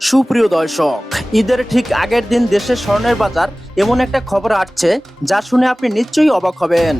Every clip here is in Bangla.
সুপ্রিয় দর্শক, ঈদের ঠিক আগের দিন দেশে স্বর্ণের বাজার এমন একটা খবর আসছে যা শুনে আপনি নিশ্চয়ই অবাক হবেন।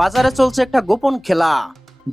বাজারে চলছে একটা গোপন খেলা,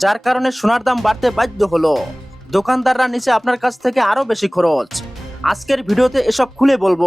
যার কারণে সোনার দাম বাড়তে বাধ্য হলো। দোকানদাররা নিচে আপনার কাছ থেকে আরও বেশি খরচ। আজকের ভিডিওতে এসব খুলে বলব।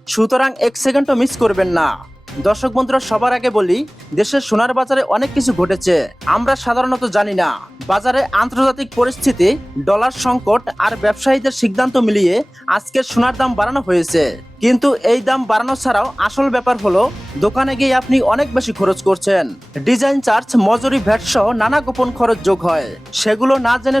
সুতরাং এক সেকেন্ডও মিস করবেন না। দর্শক বন্ধুরা, সবার আগে বলি, দেশের সোনার বাজারে অনেক কিছু ঘটেছে। আমরা সাধারণত জানি না। বাজারে আন্তর্জাতিক পরিস্থিতি, ডলার সংকট আর ব্যবসায়ীদের সিদ্ধান্ত মিলিয়ে আজকের সোনার দাম বাড়ানো হয়েছে। কিন্তু এই দাম বাড়ানো ছাড়াও আসল ব্যাপার হলো, দোকানে গিয়ে আপনি অনেক বেশি খরচ করছেন। ডিজাইন চার্জ, মজুরি ভ্যাট সহ নানা গোপন খরচ যোগ হয়। সেগুলো না জেনে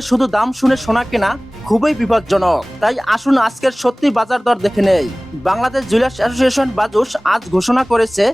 শুধু দাম শুনে সোনা কেনা খুবই বিপজ্জনক। তাই আসুন আজকের সত্যি বাজার দর দেখে নেই। বাংলাদেশ জুয়েলার্স অ্যাসোসিয়েশন বাজুস আজ ঘোষণা করেছে,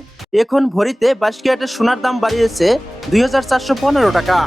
এখন ভরিতে বাইশ ক্যারেটের সোনার দাম বাড়িয়েছে দুই হাজার চারশো পনেরো টাকা।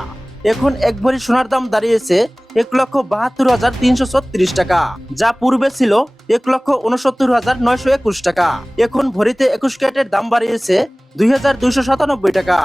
এখন এক ভরি সোনার দাম দাঁড়িয়েছে এক লক্ষ বাহাত্তর হাজার তিনশো ছত্রিশ টাকা, যা পূর্বে ছিল এক লক্ষ উনসত্তর হাজার নয়শো একুশ টাকা। এখন ভরিতে একুশ ক্যারেটের দাম বাড়িয়েছে দুই হাজার দুইশো সাতানব্বই টাকা।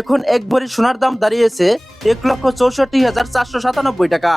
এখন এক ভরি সোনার দাম দাঁড়িয়েছে এক লক্ষ চৌষট্টি হাজার চারশো সাতানব্বই টাকা।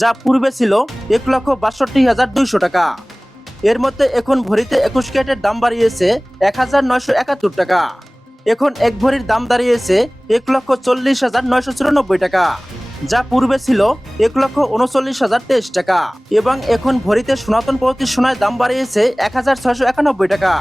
যা পূর্বে ছিল এক লক্ষ বাষট্টি হাজার দুইশো টাকা। এর মধ্যে এখন ভরিতে একুশ ক্যারেটের দাম বাড়িয়েছে এক হাজার নয়শো একাত্তর টাকা। এখন এক ভরির দাম দাঁড়িয়েছে এক লক্ষ চল্লিশ হাজার নয়শো চুরানব্বই টাকা, যা পূর্বে ছিল এক লক্ষ উনচল্লিশ হাজার তেইশ টাকা এবং এখন ভরিতে সনাতন পদ্ধতির সোনায় দাম বাড়িয়েছে এক হাজার ছয়শো একানব্বই টাকা।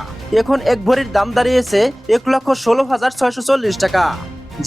এখন এক ভরির দাম দাঁড়িয়েছে এক লক্ষ ষোলো হাজার ছয়শো চল্লিশ টাকা।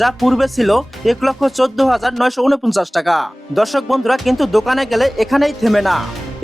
যা পূর্বে ছিল এক লক্ষ চোদ্দ হাজার নয়শো উনপঞ্চাশ টাকা। দর্শক বন্ধুরা, কিন্তু দোকানে গেলে এখানেই থেমে না।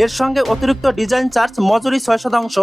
এর সঙ্গে অতিরিক্ত ডিজাইন চার্জ মজুরি ছয় শতাংশ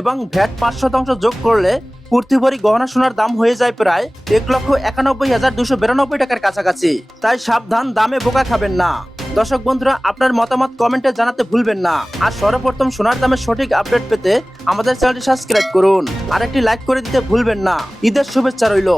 এবং ভ্যাট পাঁচ শতাংশ যোগ করলে প্রতি ভরি গহনা সোনার দাম হয়ে যায় প্রায় এক লক্ষ একানব্বই হাজার দুশো বিরানব্বই টাকার কাছাকাছি। তাই সাবধান, দামে বোকা খাবেন না। দর্শক বন্ধুরা, আপনার মতামত কমেন্টে জানাতে ভুলবেন না। আর সর্বপ্রথম সোনার দামের সঠিক আপডেট পেতে আমাদের চ্যানেলটি সাবস্ক্রাইব করুন। আর একটি লাইক করে দিতে ভুলবেন না। ঈদের শুভেচ্ছা রইল।